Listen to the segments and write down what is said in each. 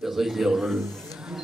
그래서 이제 오늘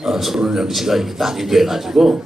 어, 손은영 씨가 이렇게 딸이 돼가지고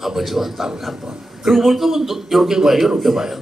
아버지와 딸을 한번. 그러고 보니까 뭐 이렇게 봐요 이렇게 봐요.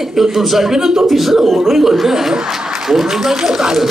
이 눈 살면은 또 비슷해 오늘 건데 오늘가 딸은.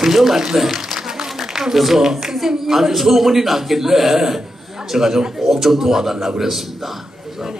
그녀 맞네. 그래서 아주 소문이 났길래 제가 좀꼭좀 도와달라고 그랬습니다. 그래서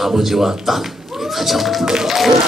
아버지와 딸 같이 한번 불러볼게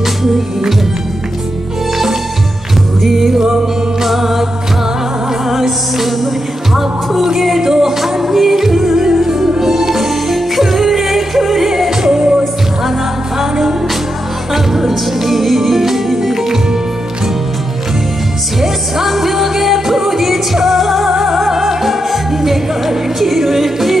내가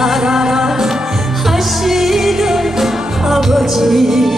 살아라 하시는 아버지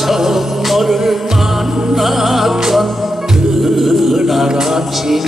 처음 너를 만났던 그날 아침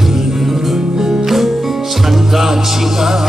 산가치가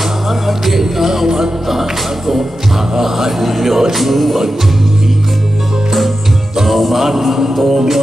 내가 왔다고 알려주었지. 너만 보면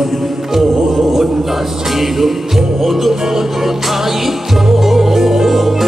온갖 시름 모두 모두 다 잊고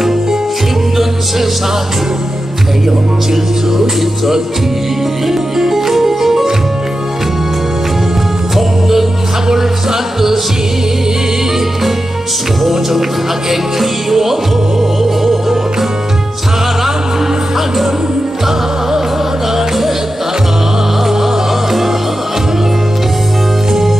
힘든 세상을 헤엄칠 수 있었지 쌓듯이 소중하게 키워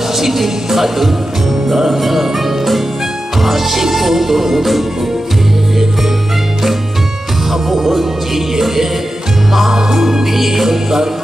시집가던 날 아쉽고도 행복해. 아버지의 마음이었단다 사랑한다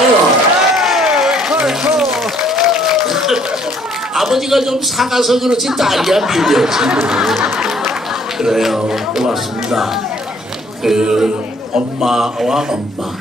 어울렸나봐요. 아버지가 좀 사가서 그렇지 딸이야 밀려 지금. 그래요. 고맙습니다. 그 엄마와 엄마,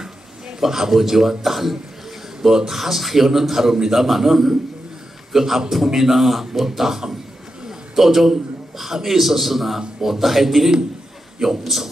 또 아버지와 딸, 뭐 다 사연은 다릅니다만은 그 아픔이나 못다함, 또 좀 함에 있었으나 못다 해드린 용서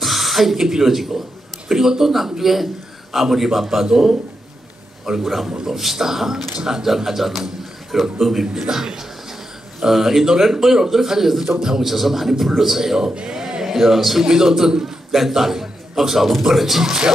다 이렇게 빌어지고 그리고 또 나중에 아무리 바빠도 얼굴 한번 봅시다. 차 한잔 하자는 그런 의미입니다. 어, 이 노래는 뭐 여러분들 가정에서 좀 배우셔서 많이 불러서요. 어, 슬기도 어떤 내 딸 박수 한번 보내주십시오.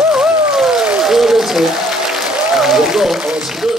그래서 아, 이거 어, 실은